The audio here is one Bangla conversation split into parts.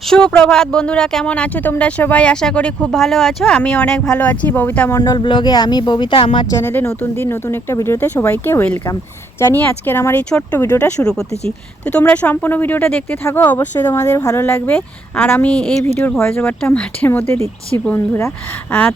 সুপ্রভাত বন্ধুরা, কেমন আছো তোমরা সবাই? আশা করি খুব ভালো আছো। আমি অনেক ভালো আছি ববিতা মণ্ডল ব্লগে। আমি ববিতা, আমার চ্যানেলে নতুন দিন, নতুন একটা ভিডিওতে সবাইকে ওয়েলকাম জানিয়ে আজকের আমার এই ছোট্ট ভিডিওটা শুরু করতেছি। তো তোমরা সম্পূর্ণ ভিডিওটা দেখতে থাকো, অবশ্যই তোমাদের ভালো লাগবে। আর আমি এই ভিডিওর ভয়েস ওভারটা মাঠের মধ্যে দিচ্ছি বন্ধুরা।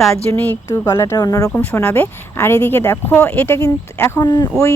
তার জন্য একটু গলাটা অন্যরকম শোনাবে। আর এদিকে দেখো, এটা কিন্তু এখন ওই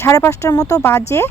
সাড়ে পাঁচটার মতো বাজে।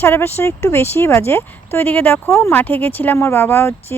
সাড়ে পাঁচটার একটু বেশিই বাজে। তো এদিকে দেখো, মাঠে গেছিলাম, ওর বাবা হচ্ছে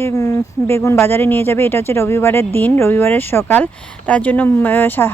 বেগুন বাজারে নিয়ে যাবে। এটা হচ্ছে রবিবারের দিন, রবিবারের সকাল। তার জন্য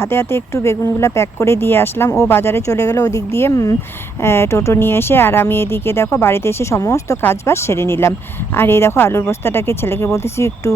হাতে হাতে একটু বেগুনগুলো প্যাক করে দিয়ে আসলাম। ও বাজারে চলে গেলো, ওদিক দিয়ে টোটো নিয়ে এসে, আর আমি এদিকে দেখো, বাড়িতে এসে সমস্ত কাজ বাজ সেরে নিলাম। আর এই দেখো, আলুর বস্তাটাকে ছেলেকে বলতেছি, একটু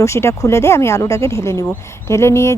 রশিটা খুলে দে, আমি আলুটাকে ঢেলে নিব। ঢেলে নিয়ে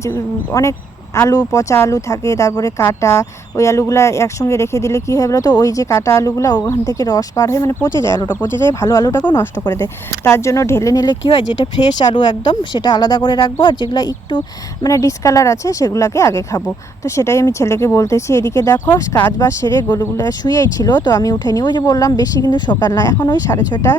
অনেক আলু, পচা আলু থাকে, তারপরে কাটা, ওই আলুগুলো একসঙ্গে রেখে দিলে কী হয় বলো তো ওই যে কাটা আলুগুলো ওখান থেকে রস পার হয়ে মানে পচে যায়, আলুটা পচে যায়, ভালো আলুটাকেও নষ্ট করে দেয়। তার জন্য ঢেলে নিলে কী হয়, যেটা ফ্রেশ আলু একদম, সেটা আলাদা করে রাখব আর যেগুলো একটু মানে ডিসকালার আছে, সেগুলোকে আগে খাব। তো সেটাই আমি ছেলেকে বলতেছি, এদিকে দেখো, কাজ বাজ সেরে গরুগুলো শুয়েই ছিল, তো আমি উঠে নিই। ওই যে বললাম, বেশি কিন্তু সকাল না। এখন ওই সাড়ে ছটা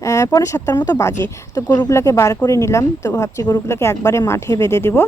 আহ, পৌনে সাতটার মতো বাজে। তো গরুগুলোকে বার করে নিলাম। তো ভাবছি গরুগুলোকে একবারে মাঠে বেঁধে দেবো।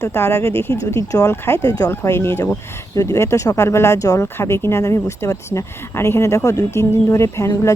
তো তার আগে দেখি যদি জল খায় তো জল খাওয়াই নিয়ে যাব। যদি এত সকালবেলা জল খাবে কি কিনা আমি বুঝতে পারছি না। আর এখানে দেখো দুই তিন দিন ধরে ফ্যানগুলো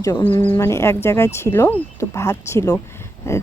মানে এক জায়গায় ছিল তো ভাত ছিল।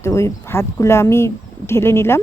তো ওই ভাতগুলো আমি ঢেলে নিলাম।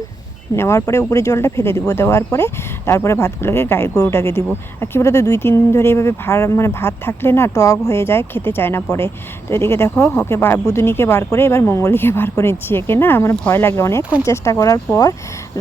নেওয়ার পরে উপরে জলটা ফেলে দিব। দেওয়ার পরে তারপরে ভাতগুলোকে গায়ে, গরুটাকে দিব। আর কী বলতো, দুই, তিন দিন ধরে এইভাবে ভার মানে ভাত থাকলে না টক হয়ে যায়, খেতে চায় না পরে। তো এদিকে দেখো, ওকে বার, বুদুনিকে বার করে এবার মঙ্গলিকে বার করে নিচ্ছি একে, না? আমার ভয় লাগে অনেকক্ষণ চেষ্টা করার পর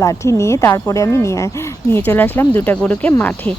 লাঠি নিয়ে তারপরে আমি নিয়ে নিয়ে চলে আসলাম দুটা গরুকে মাঠে।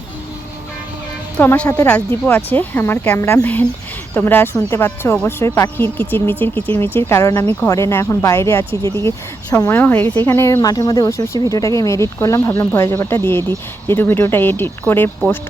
তো আমার সাথে রাজদীপও আছে, আমার ক্যামেরাম্যান। তোমরা শুনতে পাচ্ছ অবশ্যই পাখির কিচিরমিচির কিচিরমিচির, কারণ আমি ঘরে না, এখন বাইরে আছি, যেদিকে সময়ও হয়ে গেছে। এখানে মাঠের মধ্যে বসে বসে ভিডিওটাকে আমি এডিট করলাম, ভাবলাম ভয়েস ওভারটা দিয়ে দিই। যেহেতু ভিডিওটা এডিট করে পোস্ট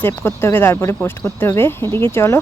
সেভ করতে হবে, তারপরে পোস্ট করতে হবে। এদিকে চলো,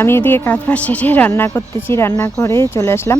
আমি এদিকে কাজ বাজ সেরে রান্না করতেছি, রান্না করে চলে আসলাম।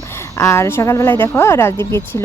আর সকালবেলায় দেখো, রাজদীপ গেছিল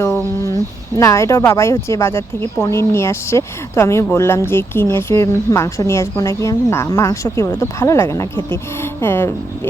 না, এটা ওর বাবাই হচ্ছে বাজার থেকে পনির নিয়ে আসছে। তো আমি বললাম যে, কী নিয়ে আসবে, মাংস নিয়ে আসব নাকি? আমি না, মাংস কী বলো তো ভালো লাগে না খেতে।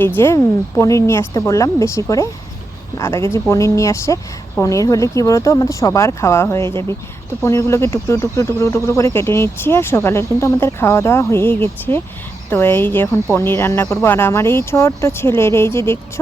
এই যে পনির নিয়ে আসতে বললাম বেশি করে। আধা কেজি পনির নিয়ে আসছে। পনির হলে কী বলতো, আমাদের সবার খাওয়া হয়ে যাবে। তো পনিরগুলোকে টুকরো টুকরো টুকরো টুকরো করে কেটে নিচ্ছি আর সকালের কিন্তু আমাদের খাওয়া দাওয়া হয়ে গেছে। তো এই যে এখন পনির রান্না করব। আর আমার এই ছোট্ট ছেলের এই যে দেখছ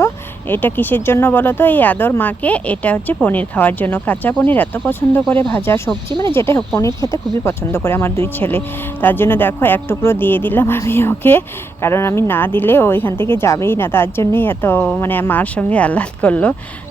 এটা কিসের জন্য বলো তো? এই আদর মাকে, এটা হচ্ছে পনির খাওয়ার জন্য। কাঁচা পনির এত পছন্দ করে, ভাজা সবজি মানে যেটা হোক, পনির খেতে খুবই পছন্দ করে আমার দুই ছেলে। তার জন্য দেখো, এক টুকরো দিয়ে দিলাম আমি ওকে। কারণ আমি না দিলে ও এখান থেকে যাবেই না। তার জন্যই এত মানে মার সঙ্গে আহ্লাদ করল।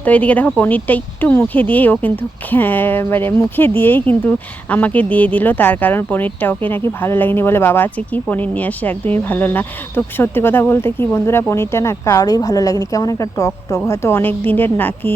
তো এদিকে দেখো, পনিরটা একটু মুখে দিয়েই ও কিন্তু মানে মুখে দিয়েই কিন্তু আমাকে দিয়ে দিল। তার কারণ পনিরটা ওকে নাকি ভালো লাগেনি বলে, বাবা আছে কি পনির নিয়ে আসে? একদমই ভালো না। তো সত্যি কথা বলতে কি বন্ধুরা, পনিরটা না কারোই ভালো লাগেনি। কেমন একটা টক টক, হয়তো অনেক দিনের নাকি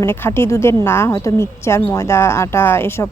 মানে খাঁটি দুধের না, হয়তো মিক্সচার, ময়দা, আটা এসব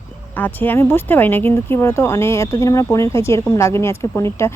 আছে, আমি বুঝতে পারি না, কিন্তু কি বলতো অনেক এতদিন আমরা পনির খাইছি, এরকম লাগেনি, আজকে পনিরটা,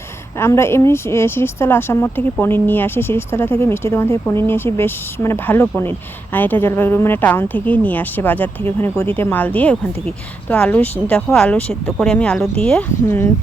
আমরা এমনি শিরিষতলা আসাম মোড় থেকে পনির নিয়ে আসি শিরিষতলা থেকে মিষ্টি দোকান থেকে পনির নিয়ে আসি, বেশ মানে ভালো পনির, আর এটা জলপাইগুড়ি মানে টাউন থেকেই নিয়ে আসছে বাজার থেকে ওখানে গদিতে মাল দিয়ে ওখান থেকে, তো আলু দেখো, আলু সেদ্ধ করে আমি আলু দিয়ে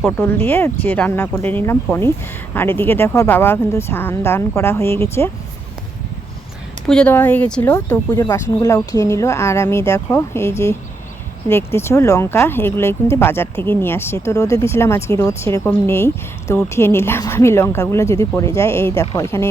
পটল দিয়ে যে রান্না করে নিলাম পনির, আর এদিকে দেখো, বাবা কিন্তু স্নান দান করা হয়ে গেছে পুজো দেওয়া হয়ে গেছিল তো পুজোর বাসনগুলো উঠিয়ে নিল। আর আমি দেখো এই যে দেখতেছো লঙ্কা এগুলোই কিন্তু বাজার থেকে নিয়ে আসছে। তো রোদে দিয়েছিলাম আজকে রোদ সেরকম নেই তো উঠিয়ে নিলাম আমি লঙ্কাগুলো যদি পড়ে যায়। এই দেখো এখানে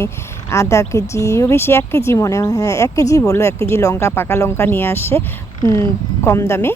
আধা কেজি ও বেশি এক কেজি মনে হয় হ্যাঁ, এক কেজি বলল এক কেজি লঙ্কা পাকা লঙ্কা নিয়ে আসছে কম দামে।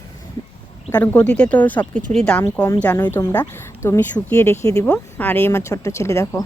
কারণ গদিতে তো সব কিছুরই দাম কম জানোই তোমরা। তো আমি শুকিয়ে রেখে দিব। আর এই আমার ছোট্ট ছেলে দেখো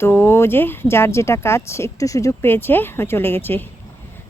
তো যে যার যেটা কাজ, একটু সুযোগ পেয়েছে চলে গেছে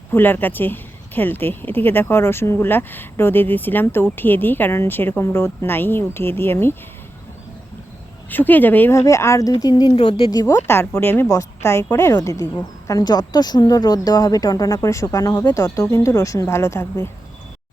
ভুলার কাছে খেলতে। এদিকে দেখো রসুনগুলা রোদে দিয়েছিলাম, তো উঠিয়ে দিই, কারণ সেরকম রোদ নাই, উঠিয়ে দিই আমি। শুকিয়ে যাবে, এইভাবে আর দুই তিন দিন রোদে দিব, তারপরে আমি বস্তায় করে রোদে দিব। কারণ যত সুন্দর রোদ দেওয়া হবে, টনটনা করে শুকানো হবে, তত কিন্তু রসুন ভালো থাকবে।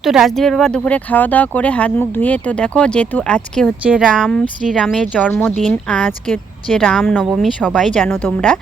তো রাজদীপের বাবা দুপুরে খাওয়া দাওয়া করে হাত মুখ ধুয়ে, তো দেখো যেহেতু আজকে হচ্ছে রাম, শ্রীরামের জন্মদিন, আজকে হচ্ছে রাম নবমী, সবাই জানো তোমরা।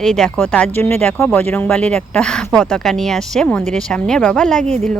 এই দেখো, তার জন্য দেখো, বজরংবালির একটা পতাকা নিয়ে আসছে, মন্দিরের সামনে বাবা লাগিয়ে দিল।